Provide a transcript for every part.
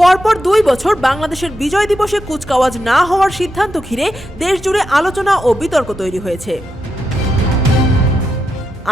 পরপর দুই বছর বাংলাদেশের বিজয় দিবসে কুচকাওয়াজ না হওয়ার সিদ্ধান্ত ঘিরে দেশজুড়ে আলোচনা ও বিতর্ক তৈরি হয়েছে।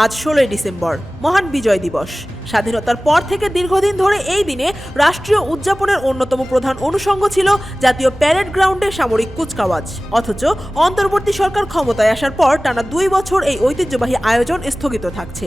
আজ ষোলোই ডিসেম্বর, মহান বিজয় দিবস। স্বাধীনতার পর থেকে দীর্ঘদিন ধরে এই দিনে রাষ্ট্রীয় উদযাপনের অন্যতম প্রধান অনুষঙ্গ ছিল জাতীয় প্যারেড গ্রাউন্ডে সামরিক কুচকাওয়াজ। অথচ অন্তর্বর্তী সরকার ক্ষমতায় আসার পর টানা দুই বছর এই ঐতিহ্যবাহী আয়োজন স্থগিত থাকছে।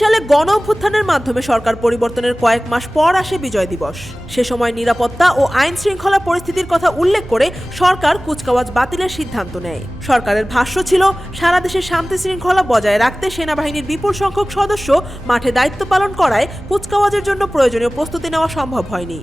সালে গণ অভ্যুত্থানের মাধ্যমে সরকার পরিবর্তনের কয়েক মাস পর আসে বিজয় দিবস। সে সময় নিরাপত্তা ও আইন শৃঙ্খলা পরিস্থিতির কথা উল্লেখ করে সরকার কুচকাওয়াজ বাতিলের সিদ্ধান্ত নেয়। সরকারের ভাষ্য ছিল, সারা দেশে শান্তি শৃঙ্খলা বজায় রাখতে সেনাবাহিনীর বিপুল সংখ্যক সদস্য মাঠে দায়িত্ব পালন করায় কুচকাওয়াজের জন্য প্রয়োজনীয় প্রস্তুতি নেওয়া সম্ভব হয়নি।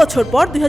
বছর পর দুই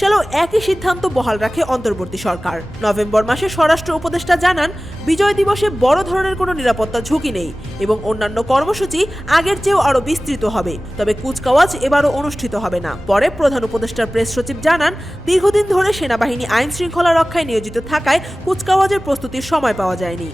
সালেও একই সিদ্ধান্ত বহাল রাখে অন্তর্বর্তী সরকার। নভেম্বর মাসে স্বরাষ্ট্র উপদেষ্টা জানান, বিজয় দিবসে বড় ধরনের কোনো নিরাপত্তা ঝুঁকি নেই এবং অন্যান্য কর্মসূচি আগের চেয়েও আরও বিস্তৃত হবে। তবে কুচকাওয়াজ এবারও অনুষ্ঠিত হবে না। পরে প্রধান উপদেষ্টার প্রেস সচিব জানান, দীর্ঘদিন ধরে সেনাবাহিনী আইন শৃঙ্খলা রক্ষায় নিয়োজিত থাকায় কুচকাওয়াজের প্রস্তুতির সময় পাওয়া যায়নি।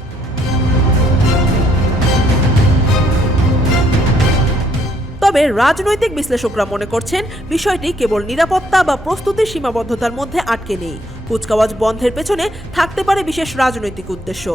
তবে রাজনৈতিক বিশ্লেষকরা মনে করছেন বিষয়টি কেবল নিরাপত্তা বা প্রস্তুতির সীমাবদ্ধতার মধ্যে আটকে নেই। কুচকাওয়াজ বন্ধের পেছনে থাকতে পারে বিশেষ রাজনৈতিক উদ্দেশ্য।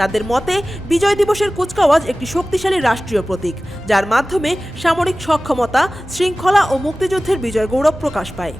তাদের মতে, বিজয় দিবসের কুচকাওয়াজ একটি শক্তিশালী রাষ্ট্রীয় প্রতীক, যার মাধ্যমে সামরিক সক্ষমতা, শৃঙ্খলা ও মুক্তিযুদ্ধের বিজয় গৌরব প্রকাশ পায়।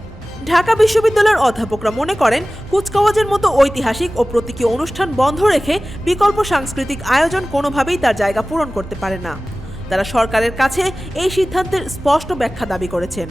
ঢাকা বিশ্ববিদ্যালয়ের অধ্যাপকরা মনে করেন, কুচকাওয়াজের মতো ঐতিহাসিক ও প্রতীকী অনুষ্ঠান বন্ধ রেখে বিকল্প সাংস্কৃতিক আয়োজন কোনোভাবেই তার জায়গা পূরণ করতে পারে না। তারা সরকারের কাছে এই সিদ্ধান্তের স্পষ্ট ব্যাখ্যা দাবি করেছেন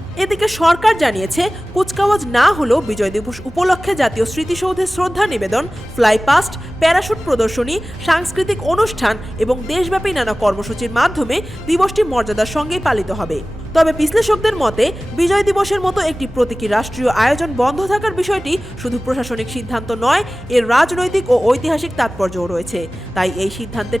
এদিকে সরকার জানিয়েছে, কুচকাওয়াজ না হলেও বিজয় দিবস উপলক্ষে জাতীয় স্মৃতিসৌধে শ্রদ্ধা নিবেদন ফ্লাইপাস্ট প্যারাশুট প্রদর্শনী, সাংস্কৃতিক অনুষ্ঠান এবং দেশব্যাপী নানা কর্মসূচির মাধ্যমে দিবসটি মর্যাদার সঙ্গেই পালিত হবে। তবে বিশ্লেষকদের মতে, বিজয় দিবসের মতো একটি প্রতীকী রাষ্ট্রীয় আয়োজন বন্ধ থাকার বিষয়টি শুধু প্রশাসনিক সিদ্ধান্ত নয়, এর রাজনৈতিক ও ঐতিহাসিক তাৎপর্যও রয়েছে। তাই এই সিদ্ধান্তের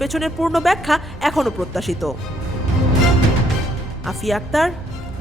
পেছনের পূর্ণ ব্যাখ্যা এখনও প্রত্যাশিত। Afi Akhtar,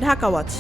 Dhaka watch.